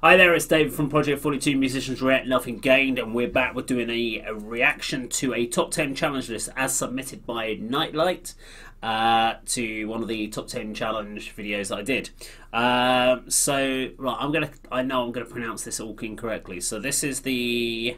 Hi there, it's David from Project 42 Musicians React Nothing Gained, and we're back with doing a, a reaction to a top 10 challenge list as submitted by Nightlight uh, to one of the top 10 challenge videos that I did. Um, so, right, I'm gonna, I know I'm gonna pronounce this all incorrectly. So, this is the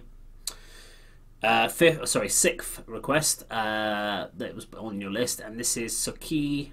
uh, fifth, sorry, sixth request uh, that was on your list, and this is Suki.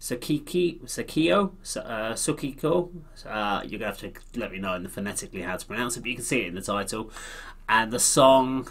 Sakiki, Sakio, uh, Sukiko. Uh, you're gonna have to let me know in the phonetically how to pronounce it, but you can see it in the title. And the song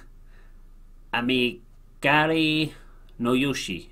Amigari no Yoshi.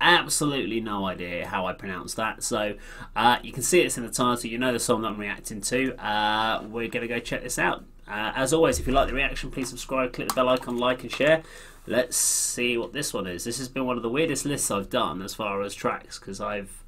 Absolutely no idea how I pronounce that. So uh, you can see it's in the title. You know the song that I'm reacting to. Uh, we're gonna go check this out. Uh, as always, if you like the reaction, please subscribe, click the bell icon, like, and share. Let's see what this one is. This has been one of the weirdest lists I've done as far as tracks because I've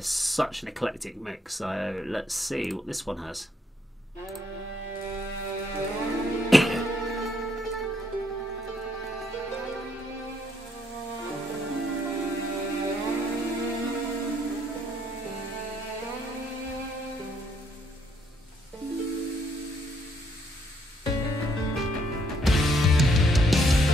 such an eclectic mix. So let's see what this one has. Uh,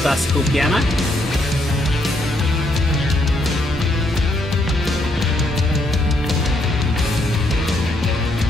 classical piano.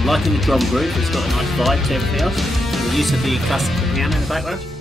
liking the drum groove, it's got a nice vibe to everything else. The use of the classical piano in the background.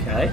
Okay.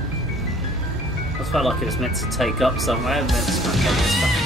I felt like it was meant to take up somewhere and then smack on this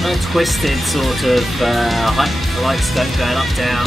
got that twisted sort of uh, light, light scope going up, down,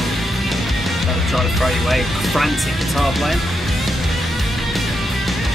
that would try to throw you away, frantic guitar playing.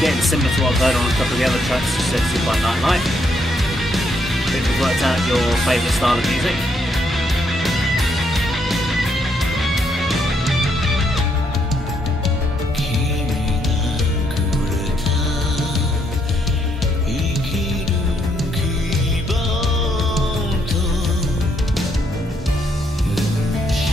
Getting similar to what I've heard on a couple of the other tracks suggested by Nightlight. I think we've worked out your favourite style of music.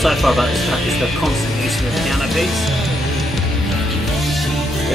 So far about this track is the constant use of the piano beats.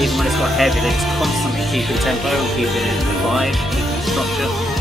Even when it's got heavy, they're just constantly keeping tempo and keeping the vibe, keeping the structure.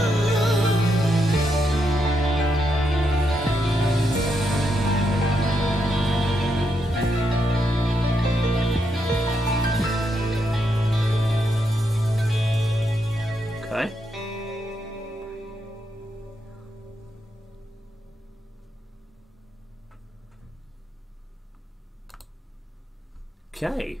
Okay.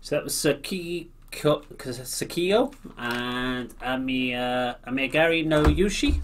So that was Saki Sakio and Amiya Amigari no Yushi.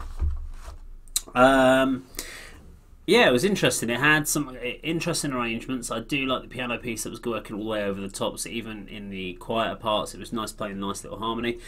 Um, yeah, it was interesting. It had some interesting arrangements. I do like the piano piece that was working all the way over the top. So even in the quieter parts, it was nice playing a nice little harmony.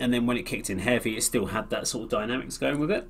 And then when it kicked in heavy, it still had that sort of dynamics going with it.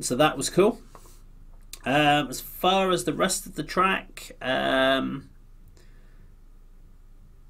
So that was cool. Um, as far as the rest of the track, um,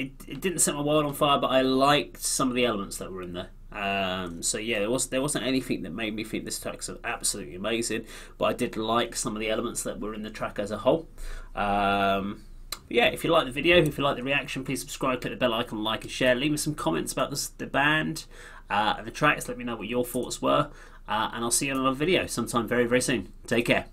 it, it didn't set my world on fire, but I liked some of the elements that were in there. Um, so yeah, there was there wasn't anything that made me think this track track's absolutely amazing, but I did like some of the elements that were in the track as a whole. Um, yeah, if you like the video, if you like the reaction, please subscribe, click the bell icon, like and share. Leave me some comments about this, the band uh, and the tracks. Let me know what your thoughts were, uh, and I'll see you in another video sometime very very soon. Take care.